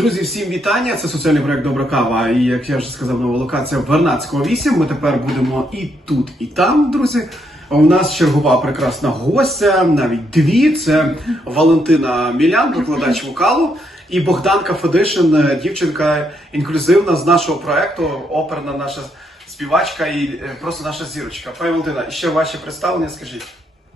Друзі, всім вітання! Це соціальний проект Добра кава. І як я вже сказав, нова локація Вернадського 8. Ми тепер будемо і тут, і там, друзі. У нас чергова прекрасна гостя, навіть дві. Це Валентина Мілян, викладач вокалу, і Богданка Федишин, дівчинка інклюзивна з нашого проекту, оперна наша співачка і е, просто наша зірочка. Пані Валентина, ще ваші представлення, скажіть.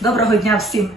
Доброго дня всім.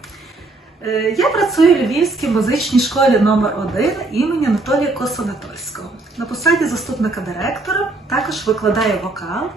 Е, Я працюю в Львівській музичній школі номер 1 імені Анатолія Косонатольського. На посаді заступника директора також викладаю вокал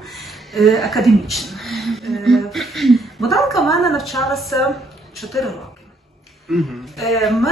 е, академічно. Е, в мене навчалася 4 роки. Е, Ми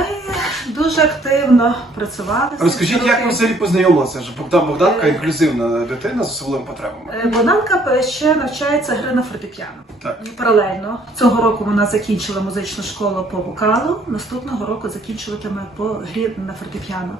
дуже активно працювали. з Розкажіть, як ви років. взагалі познайомилися? Ж Богдан Богданка Е. інклюзивна дитина з особливими потребами. Е, Богданка ще навчається гри на фортепіано. Так. Паралельно цього року вона закінчила музичну школу по вокалу. Наступного року закінчуватиме по грі на фортепіано.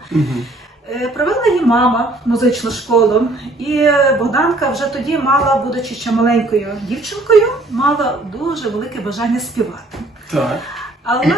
Е, Привела її мама в музичну школу, і Богданка вже тоді мала, будучи ще маленькою дівчинкою, мала дуже велике бажання співати. Так. Але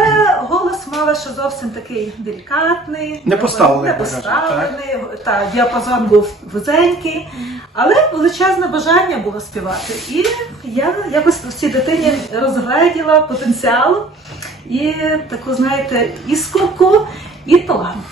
голос мала ще зовсім такий делікатний, Не поставлений, не так поставлений, та діапазон був вузенький, але величезне бажання було співати. І я якось в цій дитині розгледіла потенціал і таку, знаєте, іскорку і талант.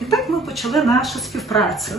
І так ми почали нашу співпрацю.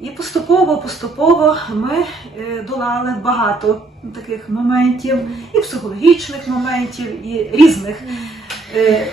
І поступово, поступово ми е, долали багато таких моментів, і психологічних моментів, і різних. Е,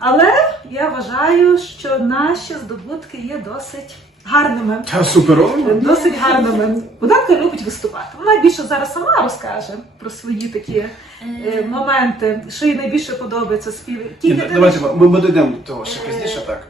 Але я вважаю, що наші здобутки є досить гарними. Та суперово. Досить гарними. Богданка любить виступати. Вона більше зараз сама розкаже про свої такі е, моменти, що їй найбільше подобається спів. Ні, єдине, Давайте ми, ми дійдемо до того ще пізніше, так.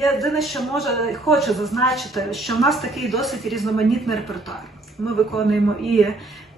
Єдине, що може хочу зазначити, що в нас такий досить різноманітний репертуар. Ми виконуємо і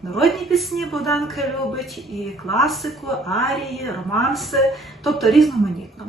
народні пісні, Богданка любить, і класику, арії, романси, тобто різноманітно.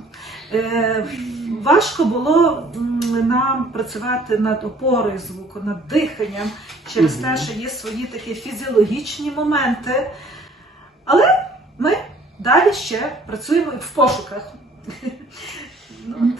Е, важко було нам працювати над опорою звуку, над диханням через те, що є свої такі фізіологічні моменти. Але ми далі ще працюємо в пошуках. Ну.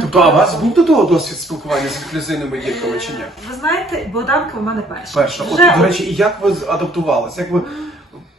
Тобто, а у вас був до того досвід спілкування з інклюзивними дітками чи ні? Ви знаєте, Богданка у мене перша. Перша. От, Вже до речі, і як ви адаптувалися? Як ви,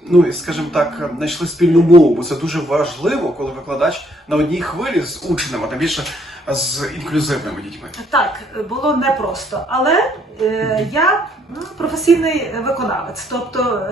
ну, скажімо так, знайшли спільну мову? Бо це дуже важливо, коли викладач на одній хвилі з учнями, та більше з інклюзивними дітьми. так було непросто, але е, я ну, професійний виконавець. Тобто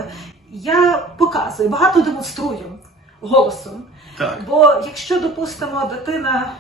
я показую, багато демонструю голосом. Так. Бо якщо, допустимо, дитина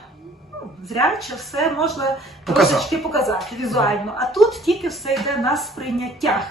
ну, зряча, все можна Показати. трошечки показати візуально. А тут тільки все йде на сприйняттях,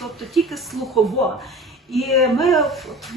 тобто тільки слухово. І ми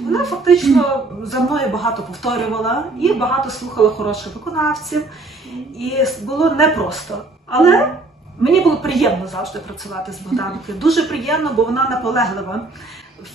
вона фактично за мною багато повторювала і багато слухала хороших виконавців. І було непросто. Але мені було приємно завжди працювати з Богданкою. Дуже приємно, бо вона наполеглива.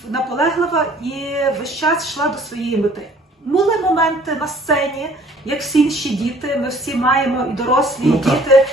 Наполеглива і весь час йшла до своєї мети. Були моменти на сцені, як всі інші діти. Ми всі маємо і дорослі, і Ну, діти.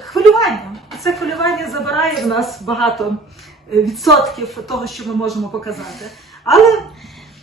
Хвилювання. Це хвилювання забирає в нас багато відсотків того, що ми можемо показати. Але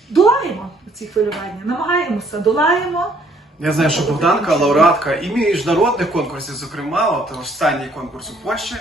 долаємо ці хвилювання, намагаємося, долаємо. Я знаю, що Богданка лауреатка і міжнародних конкурсів, зокрема, от останній конкурс у Польщі.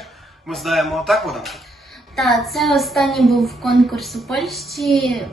Ми знаємо, так, Богданка? Так, це останній був конкурс у Польщі.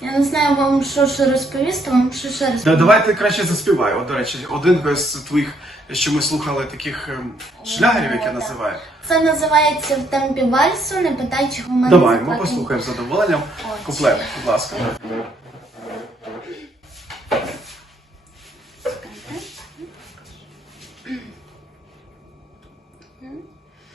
Я не знаю вам, що ще розповісти, вам що ще Да, розповісти. давай ти краще заспівай. От, до речі, один з твоїх, що ми слухали таких ем, шлягерів, які я називаю. Це називається в темпі вальсу, не питай, чого в мене Давай, ми послухаємо з задоволенням. очі. Куплетик, будь ласка.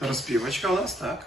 Розпівочка у нас, так.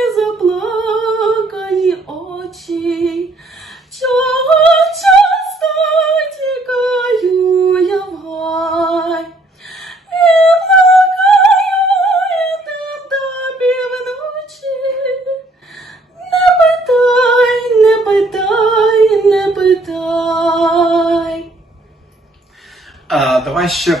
Давай ще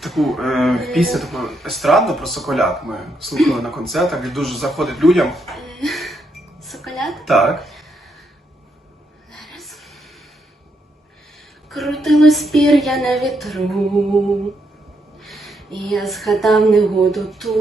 таку е, пісню, таку естрадну про соколят. Ми слухали на концертах і дуже заходить людям. Соколят. Так. Зараз. Крутилось пір'я на вітру, і я згадав негоду ту,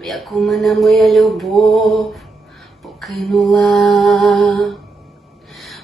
в яку мене моя любов покинула,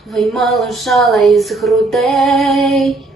виймала жала із грудей,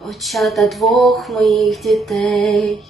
очата двох моїх дітей,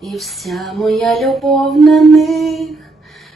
і вся моя любов на них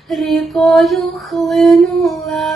рікою хлинула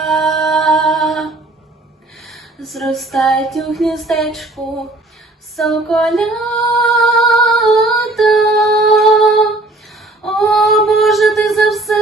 зростають у гніздечку соколята. О, Боже, ти за все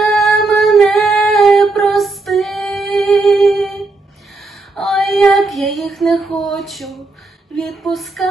мене прости. Ой, як я їх не хочу відпускати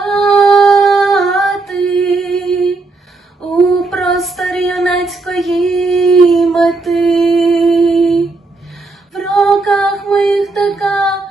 у просторі юнацької мети. В роках моїх така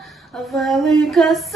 велика сила,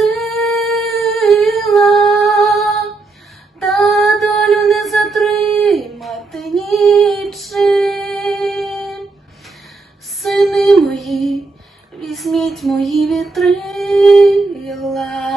та долю не затримати нічим. Сини мої, візьміть мої вітрила,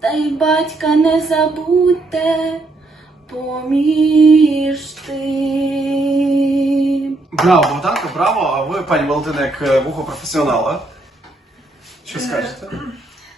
та й батька не забудьте поміж тим. Браво, Богданко, браво! А ви, пані Валентина, як е, вухо професіонала. Що скажете?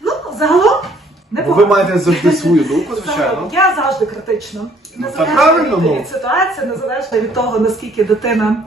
Ну, загалом не Бо ви маєте завжди свою думку, звичайно. Я завжди критична. Ну, Незалежно від, ну. від ситуації, незалежно від того, наскільки дитина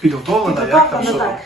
Підготовлена, як там що. Так.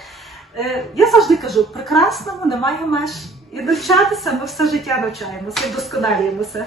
Е, Я завжди кажу, прекрасному немає меж. І навчатися ми все життя навчаємося і вдосконалюємося.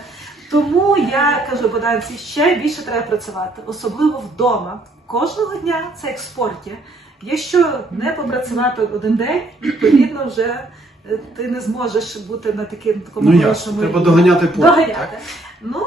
Тому я кажу поданці ще більше треба працювати, особливо вдома. Кожного дня це як в спорті. Якщо не попрацювати один день, відповідно вже ти не зможеш бути на на такому Ну хорошому Треба рівні. доганяти потім, Доганяти. так? Ну,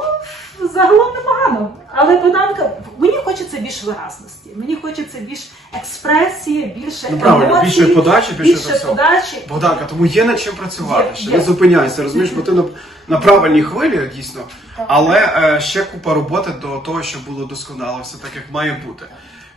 загалом непогано. Але Богданка, мені хочеться більш виразності, мені хочеться більш експресії, більше Ну правильно, емоцій, більше подачі, більше за більше все. подачі. Богданка, тому є над чим працювати. Є, Ще є. не зупиняйся, розумієш, бо ти на, на правильній хвилі дійсно. Але е, ще купа роботи до того, щоб було досконало, все так, як має бути.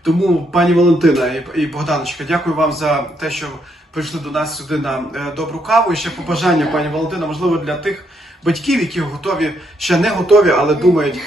Тому, пані Валентина і Богданочка, дякую вам за те, що прийшли до нас сюди на е, добру каву. І ще побажання, пані Валентина, можливо, для тих батьків, які готові, ще не готові, але думають.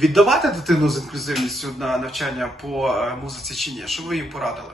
Віддавати дитину з інклюзивністю на навчання по е, музиці чи ні? Що ви їм порадили?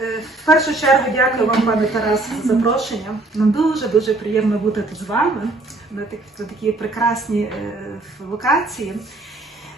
Е, В першу чергу дякую вам, пане Тарас, за запрошення. Нам дуже дуже приємно бути тут з вами на, так, на такій прекрасній е, локації.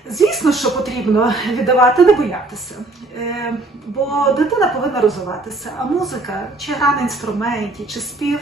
Звісно, що потрібно віддавати, не боятися. Е, бо дитина повинна розвиватися. А музика, чи гра на інструменті, чи спів,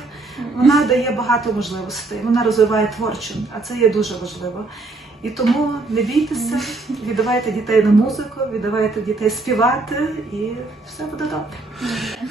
вона дає багато можливостей. Вона розвиває творчо, а це є дуже важливо. І тому не бійтеся, віддавайте дітей на музику, віддавайте дітей співати, і все буде добре.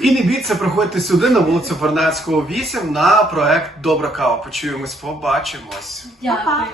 І не бійтеся, приходьте сюди на вулицю Вернадського 8 на проект Добра кава. Почуємось, побачимось. Дякую,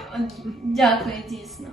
дякую, дійсно.